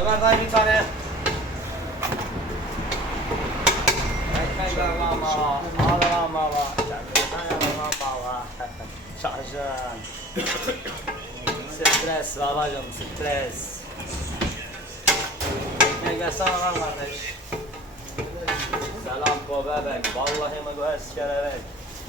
Ömer dayı bir tane. Ekmek ver lan baba. Al lan baba. Kendine lan baba. Şarjın. Stres babacım stres. Ekmek versene lan kardeş. Selam ko bebek. Vallahi mi bu eskererek.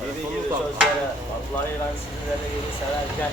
Gibi gibi sözlere. Vallahi ben sizleri gibi severken.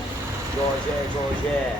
Goje goje.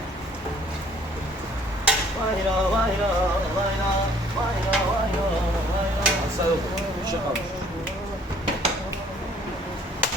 Vayra vayra vayra vayra vayra vayra. Asla yok. Bir şey.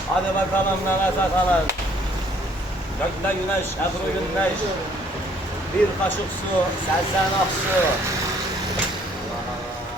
Hadi bakalım Mehmet Akalın. Gökte güneş, ebru güneş. Bir kaşık su, sersen aksu. Allah Allah. Ne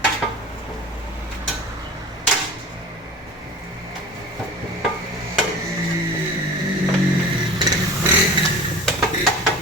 yapıyorsun lan kardeş sen bu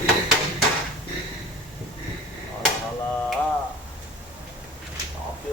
işi? Şaşın. Orijinaldir ha bak bak. Al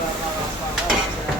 ver lan aslan ver masaya.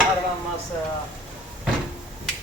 Ver lan masaya.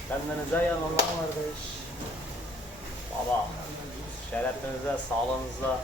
Kendinize yanın lan kardeş. Baba. Şerefinize, sağlığınıza.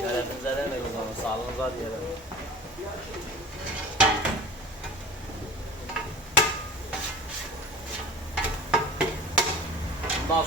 Şerefinize demek o zaman, sağlığınıza diyelim. Bundan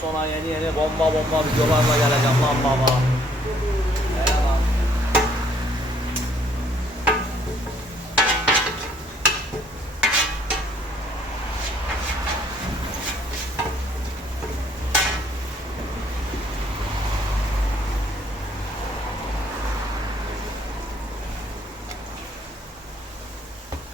sonra yeni yeni bomba bomba videolarla geleceğim lan baba. Hele lan.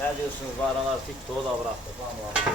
Ne diyorsunuz bu aralar TikTok'u da bıraktık lan baba.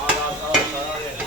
Hadi arkadaşlar hadi.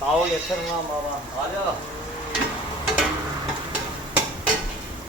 Tavuğu getirin lan baba. Alo.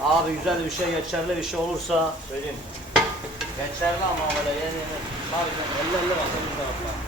Abi güzel bir şey, geçerli bir şey olursa söyleyeyim. Geçerli ama böyle yeni yeni. Harbiden 50 50 bakın bir tarafta.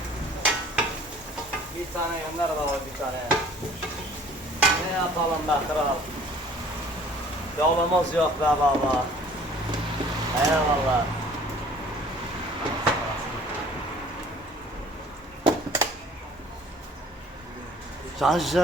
Bir tane gönder de var bir tane. Ne yapalım be kral? Yolumuz yok be baba. 哎呀老板。咱是